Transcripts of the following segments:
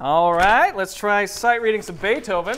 All right, let's try sight reading some Beethoven.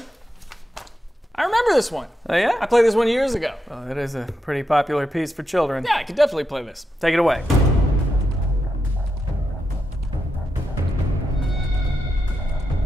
I remember this one. Oh yeah? I played this one years ago. Well, it is a pretty popular piece for children. Yeah, I could definitely play this. Take it away.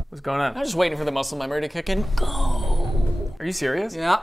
What's going on? I'm just waiting for the muscle memory to kick in. Go. Are you serious? Yeah.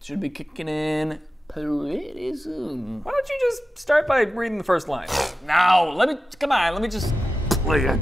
Should be kicking in pretty soon. Why don't you just start by reading the first line? Now, let me, come on, let me just play it.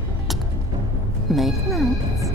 Make nice.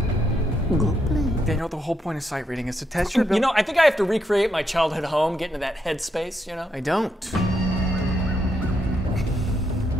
Go play. Daniel, the whole point of sight reading is to test your You know, I think I have to recreate my childhood home, get into that headspace, you know? I don't.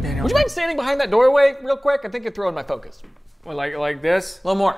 Daniel, Would you mind standing behind that doorway real quick? I think you're throwing my focus. Well, like like this? A little more.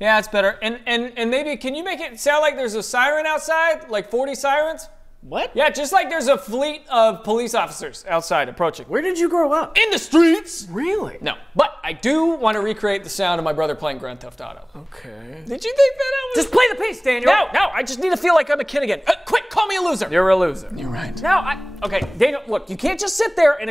Yeah, it's better. And and and maybe can you make it sound like there's a siren outside? Like 40 sirens? What? Yeah, just like there's a fleet of police officers outside approaching. Where did you grow up? in the streets? Really? No, but I do want to recreate the sound of my brother playing Grand Theft Auto. Okay. Did you think that I was Just play the piece, Daniel. No, no, I just need to feel like I'm a kid again. Uh, quick, call me a loser. You're a loser. You're right. No, I. Okay, Daniel, look, you can't just sit there and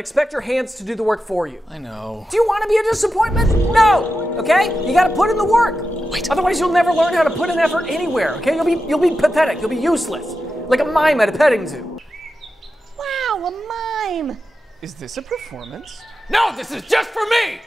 expect your hands to do the work for you. I know. Do you want to be a disappointment? No. Okay? You got to put in the work. Wait. Otherwise, you'll never learn how to put in effort anywhere. Okay? You'll be you'll be pathetic. You'll be useless, like a mime at a petting zoo. Wow, a mime. Is this a performance? No, this is just for me.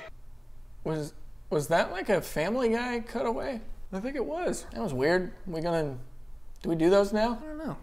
Was was that like a Family Guy cutaway? I think it was. That was weird. We gonna do we do those now? I don't know.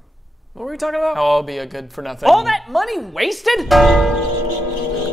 What were we talking about? Oh, I'll be a good for nothing. All that money wasted?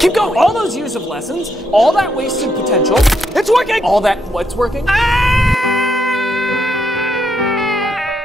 Keep going. All those years of lessons, all that wasted potential. It's working! All that what's working? Ah!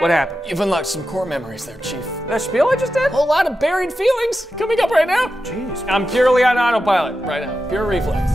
What happened? You've unlocked some core memories there, Chief. That spiel I just did? A whole lot of buried feelings coming up right now. Jeez. I'm purely on autopilot right now. Pure reflex.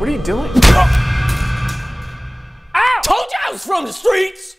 What are you doing? Oh. Ow! Told you I was from the streets!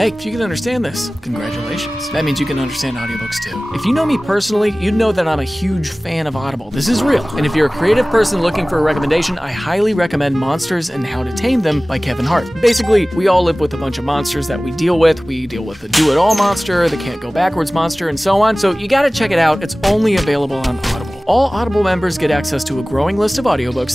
Hey, if you can understand this, congratulations. That means you can understand audiobooks too. If you know me personally, you'd know that I'm a huge fan of Audible. This is real. And if you're a creative person looking for a recommendation, I highly recommend Monsters and How to Tame Them by Kevin Hart. Basically, we all live with a bunch of monsters that we deal with. We deal with the do it all monster, the can't go backwards monster, and so on. So you gotta check it out. It's only available on Audible. All Audible members get access to a growing list of audiobooks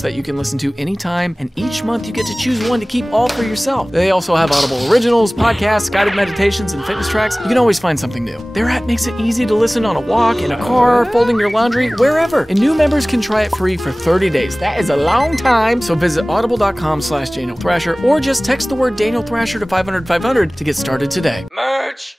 that you can listen to anytime, and each month you get to choose one to keep all for yourself. They also have Audible originals, podcasts, guided meditations, and fitness tracks. You can always find something new. Their app makes it easy to listen on a walk, in a car, folding your laundry, wherever. And new members can try it free for 30 days. That is a long time. So visit audible.com slash Daniel Thrasher or just text the word Daniel Thrasher to 500 500 to get started today. Merch!